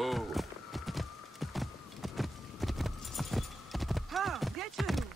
Whoa. How? Get you!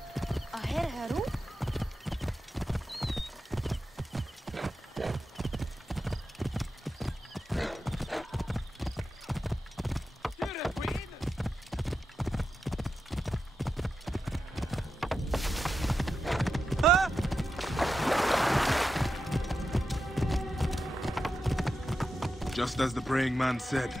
Just as the praying man said.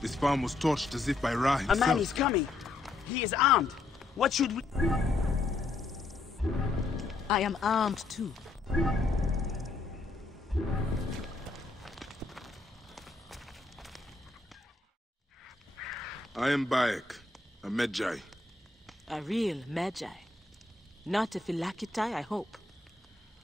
This farm was torched as if by Ra A man is coming. He is armed. What should we... I am armed too. I am Bayek, a Medjay. A real Medjay. Not a Phylakitai, I hope.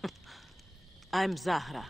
I'm Zahra.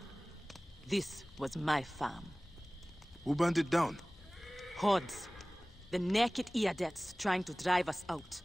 This was my farm. Who burned it down? Hordes. The naked Iadets trying to drive us out.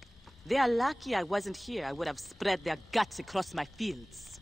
They are lucky I wasn't here. I would have spread their guts across my fields.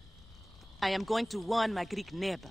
I am going to warn my Greek neighbor.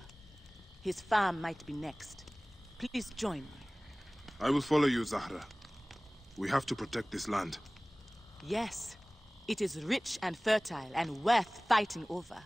His farm might be next. Please join me. I will follow you, Zahra. We have to protect this land. Yes, it is rich and fertile and worth fighting over.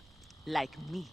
Like me.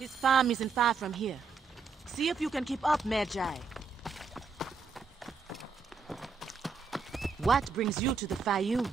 His farm isn't far from here. See if you can keep up, Medjay. What brings you to the Faiyum?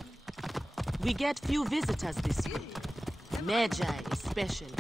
We get few visitors this way. Medjay especially.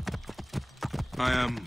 I am...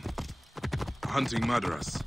hunting murderers.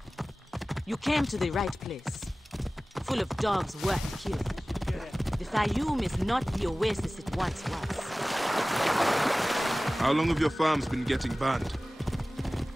You came to the right place. Full of dogs worth killing. The Faiyum is not the oasis it once was. How long have your farms been getting burned?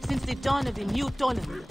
Since the dawn of the new Ptolemy,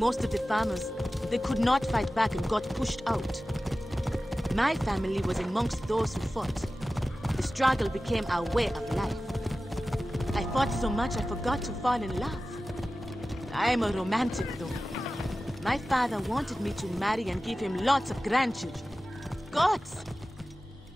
most of the farmers, they could not fight back and got pushed out. My family was amongst those who fought. The struggle became our way of life. I fought so much I forgot to fall in love. I'm a romantic though. My father wanted me to marry and give him lots of grandchildren. Gods!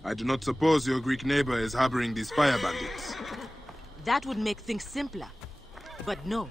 I do not suppose your Greek neighbor is harboring these fire bandits. That would make things simpler. But no,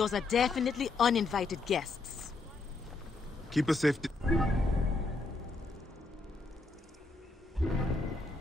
those are definitely uninvited guests. Keep a safe... di-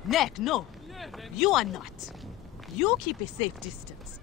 Neck, no. You are not. You keep a safe distance.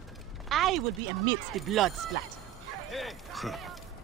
I will be amidst the blood splatter.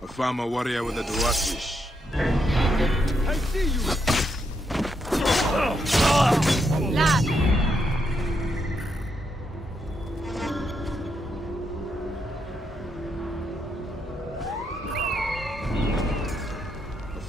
A farmer warrior with a Duat wish. Lad,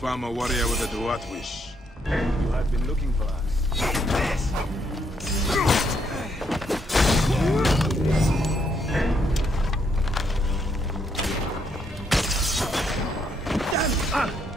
farmer warrior with a Duat wish. You have been looking for us. ah,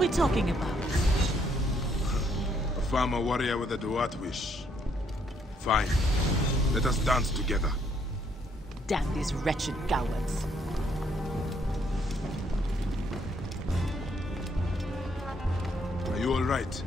we talking about? A farmer warrior with a Duat wish. Fine. Let us dance together. Damn these wretched cowards. Are you all right?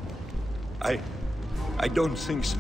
I... I don't think so.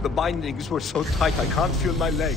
The bindings were so tight I can't feel my leg.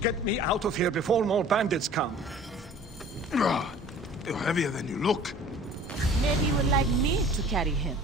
Get me out of here before more bandits come. Ah, You're heavier than you look. Maybe you would like me to carry him.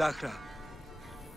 Zahra,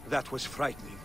that was frightening.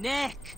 Neck!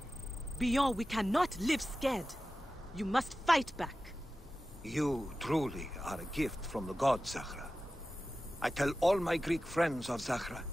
Beyond, we cannot live scared. You must fight back. You truly are a gift from the gods, Zahra. I tell all my Greek friends of Zahra.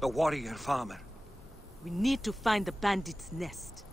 The warrior farmer. We need to find the bandit's nest.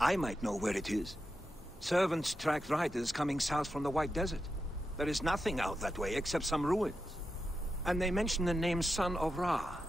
I might know where it is. Servants track riders coming south from the White Desert. There is nothing out that way except some ruins. And they mention the name Son of Ra.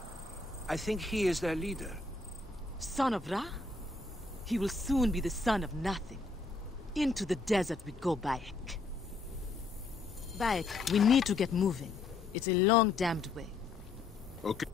I think he is their leader. Son of Ra? He will soon be the son of nothing. Into the desert we go, Bayek. Bayek, we need to get moving. It's a long damned way. Okay.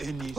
Any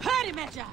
Hurry, Medjay!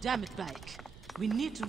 Damn it, Bayek. We need to